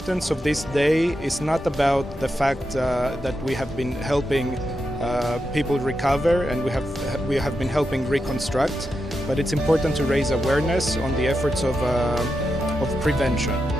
importance of this day is not about the fact uh, that we have been helping uh, people recover and we have we have been helping reconstruct, but it's important to raise awareness on the efforts of uh, of prevention.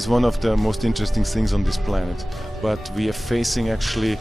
Is one of the most interesting things on this planet, but we are facing actually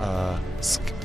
uh,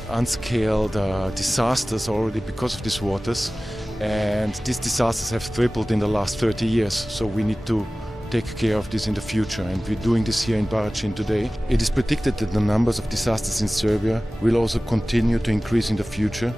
unscaled uh, disasters already because of these waters, and these disasters have tripled in the last 30 years. So we need to take care of this in the future, and we're doing this here in Paraćin today. It is predicted that the numbers of disasters in Serbia will also continue to increase in the future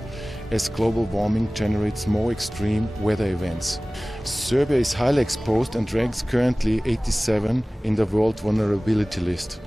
as global warming generates more extreme weather events. Serbia is highly exposed and ranks currently 87 in the World Vulnerability List.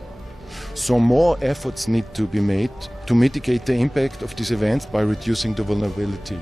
So more efforts need to be made to mitigate the impact of these events by reducing the vulnerability.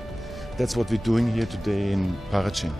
That's what we're doing here today in Paraćin.